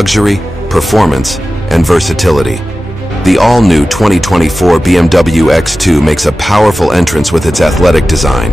luxury, performance, and versatility. The all-new 2024 BMW X2 makes a powerful entrance with its athletic design.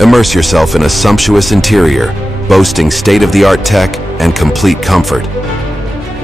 Immerse yourself in a sumptuous interior, boasting state-of-the-art tech and complete comfort.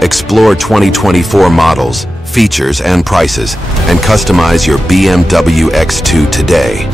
Explore 2024 models, features, and prices, and customize your BMW X2 today.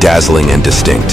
Dazzling and distinct,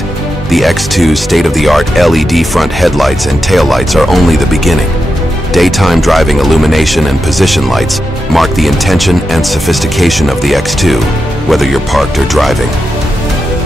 the X2's state-of-the-art LED front headlights and taillights are only the beginning. Daytime driving illumination and position lights mark the intention and sophistication of the X2, whether you're parked or driving.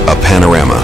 A panorama.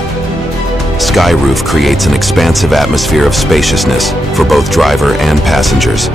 Sky roof creates an expansive atmosphere of spaciousness for both driver and passengers.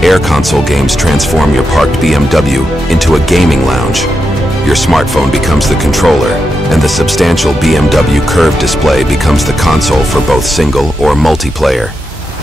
AirConsole games transform your parked BMW into a gaming lounge. Your smartphone becomes the controller, and the substantial BMW curved display becomes the console for both single or multiplayer.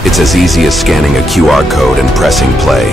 It's as easy as scanning a QR code and pressing play.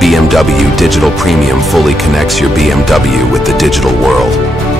BMW Digital Premium fully connects your BMW with the digital world.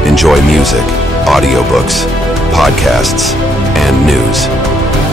Enjoy music, audiobooks, podcasts, and news.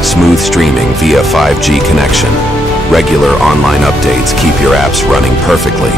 Smooth streaming via 5G connection Regular online updates keep your apps running perfectly.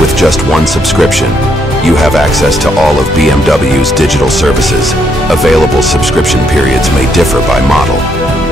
With just one subscription, you have access to all of BMW's digital services. Available subscription periods may differ by model.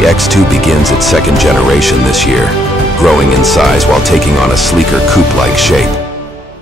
The X2 begins its second generation this year, growing in size while taking on a sleeker coupe-like shape.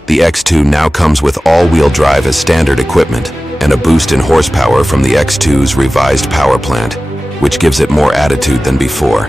The X2 now comes with all-wheel drive as standard equipment and a boost in horsepower from the X2's revised power plant, which gives it more attitude than before.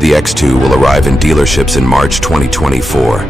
The X2 will arrive in dealerships in March 2024.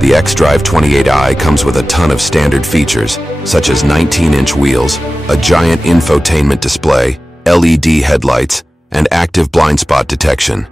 The xDrive 28i comes with a ton of standard features, such as 19-inch wheels, a giant infotainment display, LED headlights, and active blind spot detection.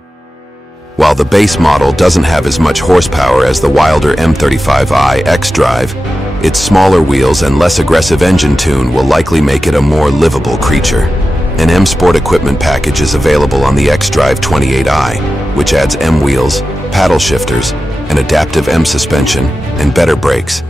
While the base model doesn't have as much horsepower as the wilder M35i xDrive, its smaller wheels and less aggressive engine tune will likely make it a more livable creature. An M Sport equipment package is available on the xDrive 28i, which adds M wheels, paddle shifters, an adaptive M suspension, and better brakes.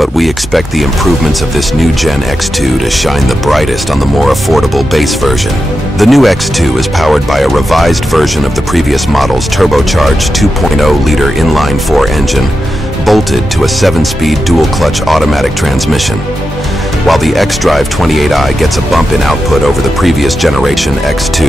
But we expect the improvements of this new Gen X2 to shine the brightest on the more affordable base version. The new X2 is powered by a revised version of the previous model's turbocharged 2.0-liter inline-four engine, bolted to a 7-speed dual-clutch automatic transmission while the xDrive 28i gets a bump in output over the previous generation X2,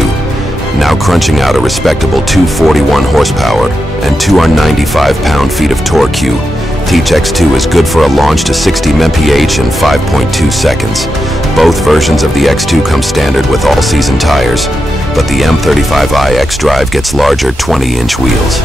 now crunching out a respectable 241 horsepower and 295 pound-feet of torque. Teach X2 is good for a launch to 60 mph in 5.2 seconds. Both versions of the X2 come standard with all-season tires, but the M35i xDrive gets larger 20-inch wheels.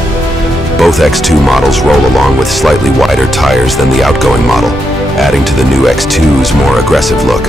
Both X2 models roll along with slightly wider tires than the outgoing model, adding to the new X2's more aggressive look.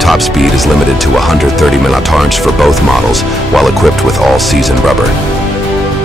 Top speed is limited to 130 mph for both models, while equipped with all-season rubber.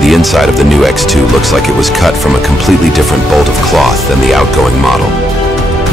The inside of the new X2 looks like it was cut from a completely different bolt of cloth than the outgoing model.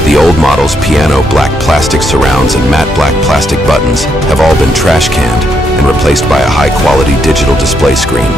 The old model's piano black plastic surrounds and matte black plastic buttons have all been trash canned and replaced by a high-quality digital display screen.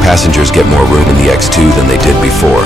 Passengers get more room in the X2 than they did before,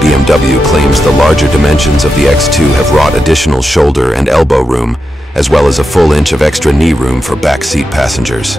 BMW claims the larger dimensions of the X2 have wrought additional shoulder and elbow room, as well as a full inch of extra knee room for backseat passengers.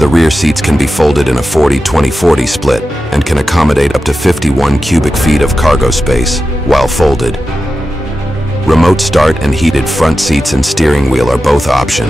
The rear seats can be folded in a 40-20-40 split and can accommodate up to 51 cubic feet of cargo space, while folded. Remote start and heated front seats and steering wheel are both option.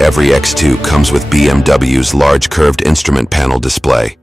Every X2 comes with BMW's large curved instrument panel display,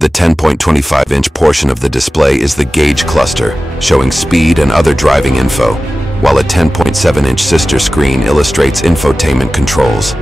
the 10.25-inch portion of the display is the gauge cluster, showing speed and other driving info, while a 10.7-inch sister screen illustrates infotainment controls.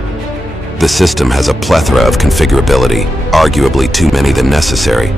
The system has a plethora of configurability, arguably too many than necessary,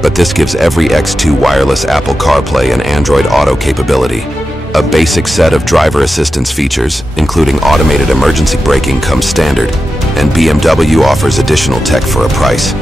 but this gives every X2 wireless Apple CarPlay and Android Auto capability. A basic set of driver assistance features, including automated emergency braking, comes standard, and BMW offers additional tech for a price.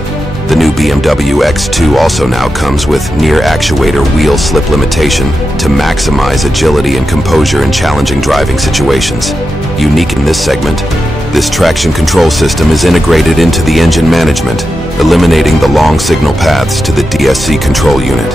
The new BMW X2 also now comes with near actuator wheel slip limitation to maximize agility and composure in challenging driving situations. Unique in this segment, this traction control system is integrated into the engine management, eliminating the long signal paths to the DSC control unit.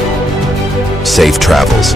Safe travels,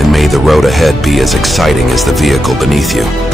and may the road ahead be as exciting as the vehicle beneath you.